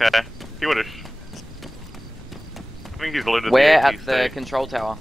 Okay. He would have. I think he's looted We're the at the control tower.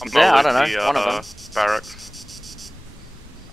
I'm not I don't know, the, one of uh, them. Barracks.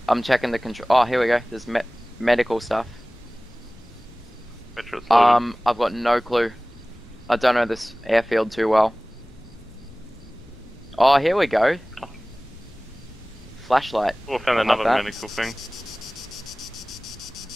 I'm checking the control. Oh, here we go. There's me medical stuff. Metro it's loaded. Um, I've got no clue. I don't know this airfield too well. Oh, here we go. Flashlight. Find like another that. medical thing.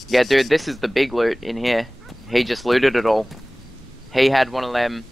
Yeah, dude, this is the big loot in here. He just looted it all. He had one of them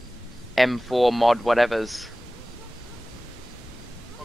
M4 mod whatevers,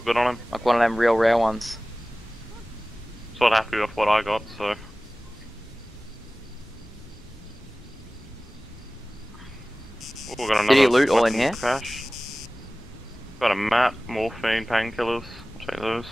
Good on him. like one of them real rare ones. Sort of happy with what I got, so. Oh, we got another Did he loot all in here? Crash. Got a map, morphine, painkillers. I'll take those.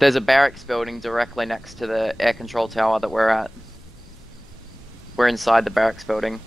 There's a barracks building directly next to the air control tower that we're at. We're inside the barracks building.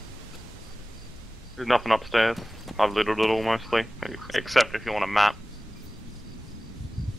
There's nothing upstairs. I've looted it all mostly, except if you want a map.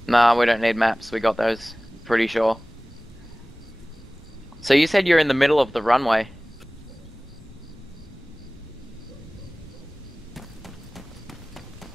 Nah, we don't need maps. We got those. Pretty sure. So you said you're in the middle of the runway.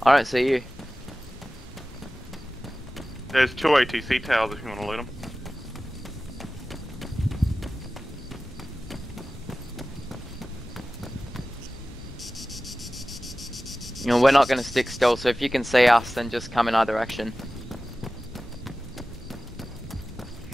I don't see you. There's two ATC towers if you want to loot them. You know, we're not going to stick still, so if you can see us, then just come in our direction.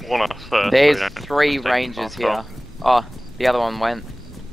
One us first. There's so three rangers here. off. Oh, the other one went.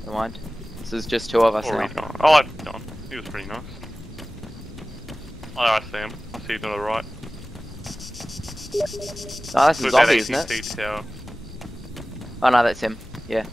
Never mind. This is just two of us Or now. gone. I like Don. He was pretty nice. Oh, I see him. I see him to the right. Oh, that's a With that zombie, isn't it? Oh no, that's him. Yeah.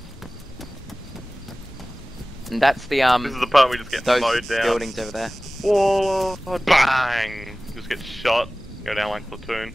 And that's the um This is the part we just get those mowed down. buildings over there. Whoa! Bang! Just get shot. Go down like platoon.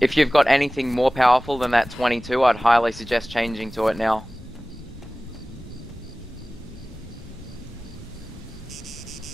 If you've got anything more powerful than that 22, I'd highly suggest changing to it now.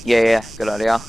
Yeah, yeah, good idea.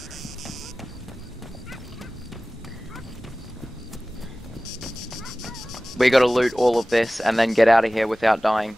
We gotta loot all of this and then get out of here without dying.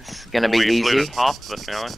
It's gonna be We've easy. looted half of it now.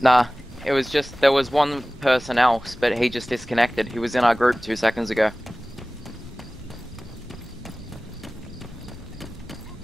Nah, it was just, there was one person else, but he just disconnected. He was in our group two seconds ago.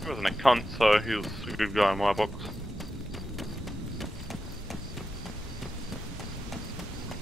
He wasn't a cunt, so he was a good guy in my box.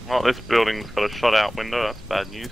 Well, this building's got a shot out window, that's bad news.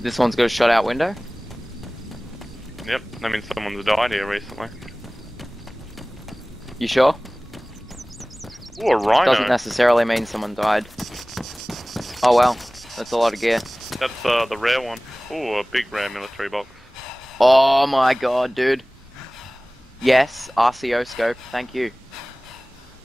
This one's got a shot out window. Yep, that means someone's died here recently. You sure? Ooh, a rhino! Doesn't necessarily mean someone died. Oh well, that's a lot of gear. That's uh, the rare one. Ooh, a big rare military box. Oh my god, dude. Yes, RCO scope, thank you.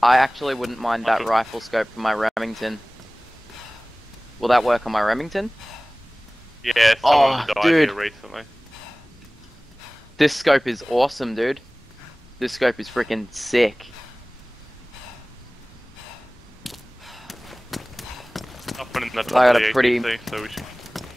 I actually wouldn't mind that Okay. rifle scope for my Remington. Will that work on my Remington? Yeah, Oh, died dude. here recently. This scope is awesome, dude. This scope is freaking sick. Up and in the top I got a pretty- ATC, so we should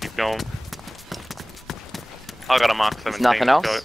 keep going. I got a Mark 17 nothing else? scope.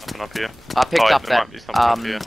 Nothing up here. I picked oh, up that might be something up um, here.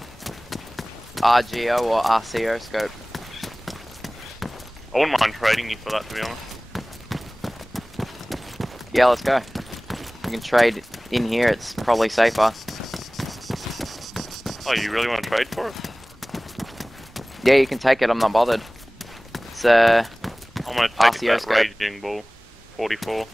RGO or RCO scope. I wouldn't mind trading you for that, to be honest. Yeah, let's go. We can trade in here, it's probably safer. Oh, you really want to trade for it? Yeah, you can take it, I'm not bothered. It's uh, I'm gonna take RCO that scope. Raging Bull 44.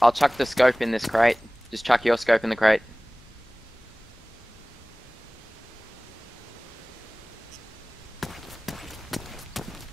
I'll chuck the scope in this crate. Just chuck your scope in the crate.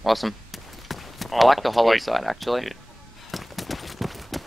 Awesome. Oh, I like the hollow side actually. Yeah.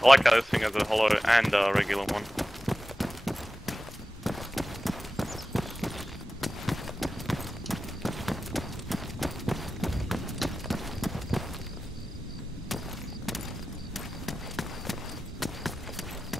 I like the other thing as a hollow and a regular one.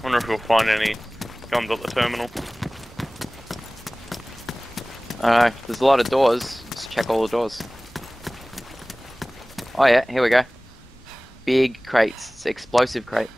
Wonder if we'll find any guns at the terminal. Alright, uh, there's a lot of doors. Let's check all the doors. Oh yeah, here we go. Big crates. It's explosive crate.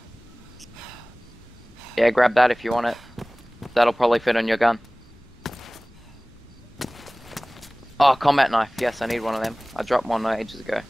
Yeah, grab that if you want it. That'll probably fit on your gun. Oh, combat knife. Yes, I need one of them. I dropped one ages ago.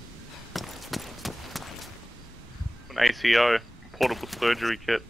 An ACO, portable surgery kit,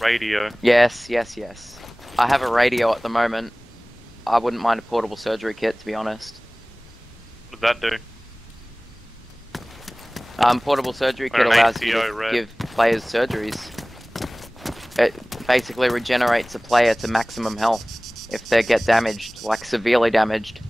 radio. Yes, yes, yes. I have a radio at the moment. I wouldn't mind a portable surgery kit, to be honest. What does that do? Um, portable surgery kit allows you to give players surgeries. It basically regenerates a player to maximum health if they get damaged, like severely damaged.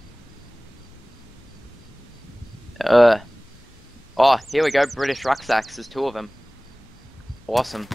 Uh. Oh, here we go. British rucksacks. There's two of them. Awesome.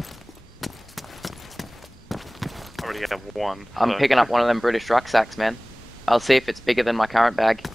I already have one. I'm so- picking up one of them British rucksacks, man. I'll see if it's bigger than my current bag.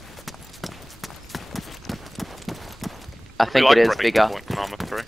I think like it is bigger. point in Arma 3?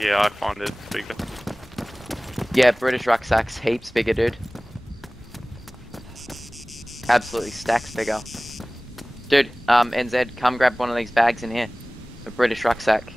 Yeah, I find it bigger. Yeah, British rucksacks, heaps bigger, dude. Absolutely stacks bigger. Dude, um, NZ, come grab one of these bags in here. A British rucksack.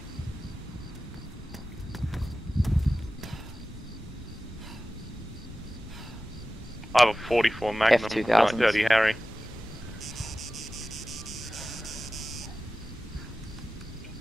I have a 44 Magnum, F2000s. like Dirty Harry.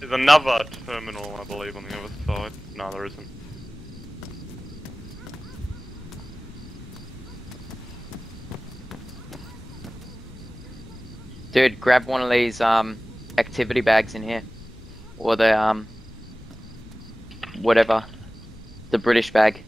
There's another terminal, I believe, on the other side. No, there isn't. Dude, grab one of these, um, activity bags in here. Or the, um, whatever. The British bag.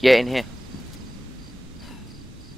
Yeah, in here.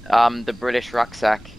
Um, the British rucksack.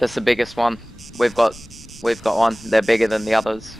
That's the biggest one. We've got, we've got one. They're bigger than the others.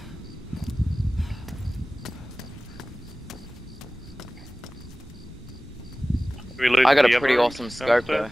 I got a pretty awesome scope though.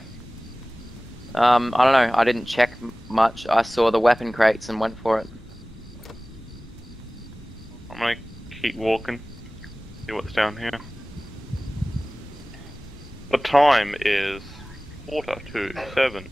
Um, I don't know. I didn't check much. I saw the weapon crates and went for it. I'm gonna keep walking, see what's down here. The time is quarter to seven.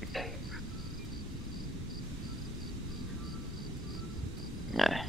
Yeah.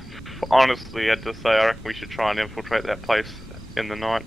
Honestly, I'd just say, I reckon we should try and infiltrate that place in the night.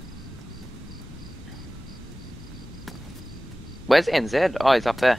Where's NZ? Oh, he's up there.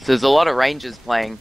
So there's a lot of rangers playing,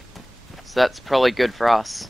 so that's probably good for us.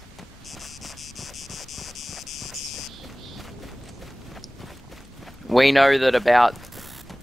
We know that about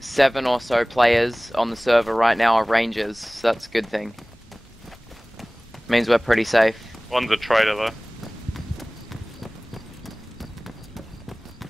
seven or so players on the server right now are rangers, so that's a good thing. Means we're pretty safe. One's a traitor though.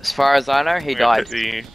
As far as I know, he I'm died.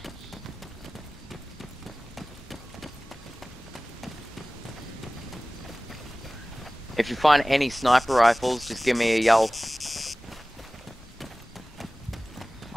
If you find any sniper rifles, just give me a yell.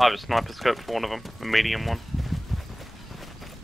I have a sniper scope for one of them, a medium one.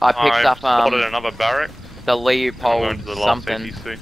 I picked I've up spotted um, another barrack. the Leupold the something. ATC.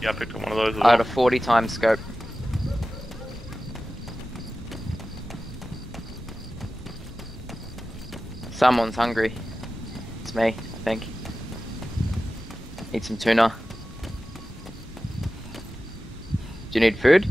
Yeah, I picked up one of those as I had a 40 times scope. Someone's hungry. It's me, I think. Need some tuna. Do you need food?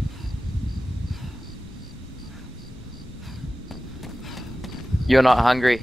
You're not hungry,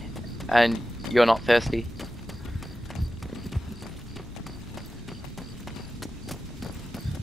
and you're not thirsty.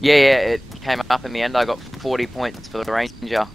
Yeah, yeah, it came up in the end. I got 40 points for the Ranger.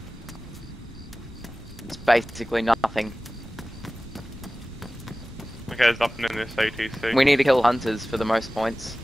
It's basically nothing. Okay, there's nothing in this ATC. We need to kill hunters for the most points.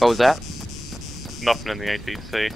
What was that? Nothing in the ATC.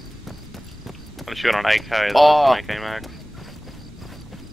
I'm got on AK, there's Oh. AK max.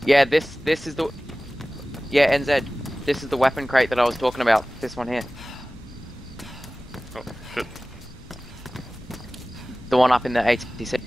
Yeah, this this is the yeah NZ. This is the weapon crate that I was talking about. This one here, Oh, shit. the one up in the ATC.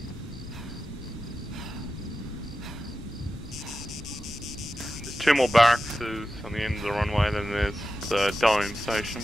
There's two more barracks on the end of the runway, then there's the dome station.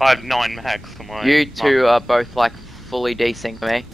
I have nine max for my. You two are both like fully desync for me.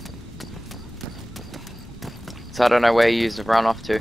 So I don't know where you used to run off to.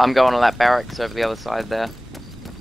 I'm going on that barracks over the other side there.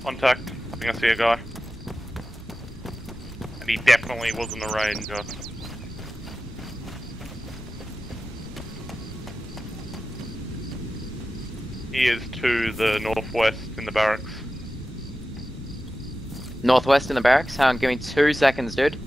Contact. I think I see a guy. And he definitely wasn't a ranger. He is to the northwest in the barracks. Northwest in the barracks. Hang on, give me two seconds, dude.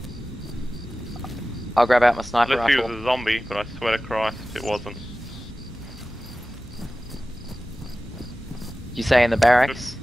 I'll grab out my sniper Unless he was a zombie, but I swear to Christ, it wasn't. You say in the barracks?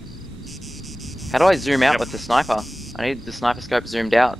How do I zoom out Yep. with the sniper? I need the sniper scope zoomed out.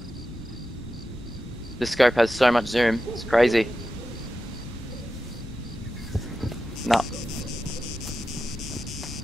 This scope has so much zoom, it's crazy. No.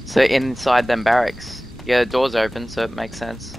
So inside them barracks. Yeah, the door's open, so it makes sense.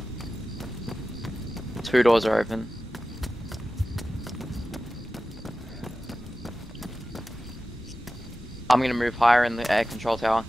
Two doors are open. I'm gonna move higher in the air control tower.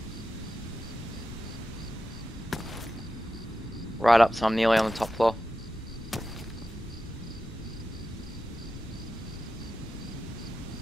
Right up, so I'm nearly on the top floor.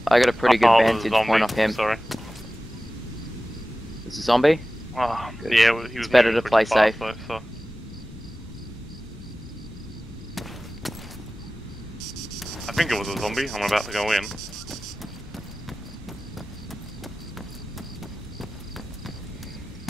I got a pretty good Oh, vantage point off him. Sorry. It's a zombie? Oh, Good. yeah, he was better to play safe. Though, so. I think it was a zombie. I'm about to go in.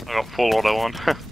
I got full auto on.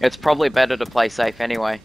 It's probably better to play safe anyway.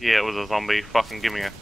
yeah, it was a zombie. Fucking give me a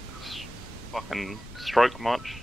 fucking stroke much.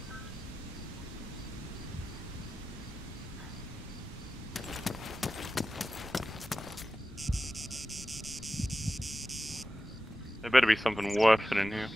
There better be something worth it in here.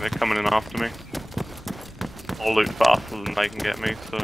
They're coming in after me. I'll loot faster than they can get me, so.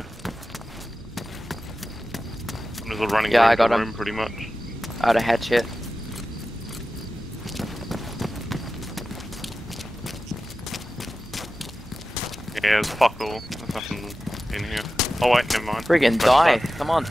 I'm just running Yeah, I got room pretty much. I had a hatch hit. Yeah, there's fuck all. There's nothing in here. Oh wait, never mind. Friggin' die! start. Come on!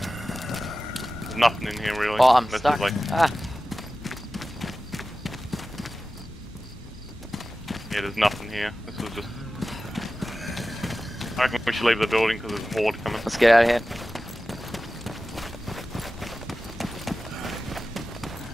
There's nothing in here really. Oh, I'm Unless stuck. Like, Ah, yeah, there's nothing here. This was just. I reckon we should leave the building because there's a horde coming. let's get out of here.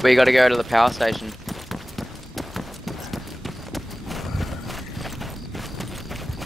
We gotta go to the power station.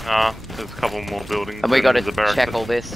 Ah, there's a couple more buildings. And we gotta check all this.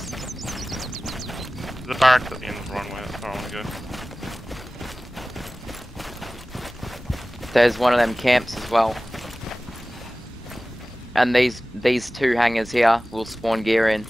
There's a barracks at the end of the runway. That's where I want to go. There's one of them camps as well. And these these two hangers here will spawn gear in.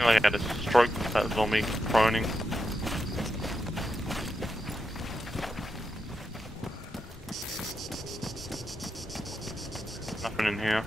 I had a stroke that zombie proning. Nothing in here.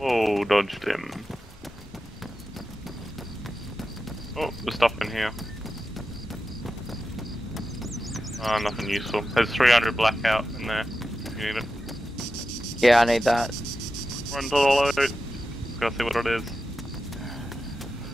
Oh, dodged him. Oh, there's stuff in here. Ah, nothing useful. There's 300 blackout in there. If you need it. Yeah, I need that. Run to the loot. Gotta see what it is.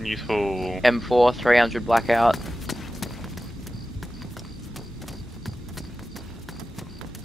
Useful. M4, 300 blackout.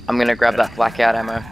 I'm gonna grab that blackout ammo. I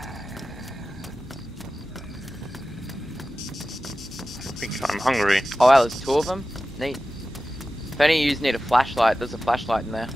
think I'm hungry. Oh wow, there's two of them? Neat. If any of you need a flashlight, there's a flashlight in there.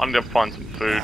I need to find some food.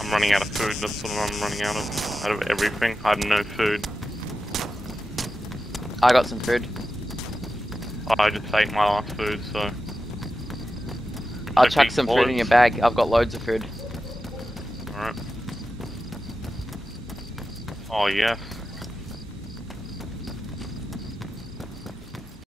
I'm running out of food. That's what I'm running out of. Out of everything. I have no food. I got some food. I just ate my last food, so. I'll chuck some food in your bag. I've got loads of food. Alright. Oh, yes.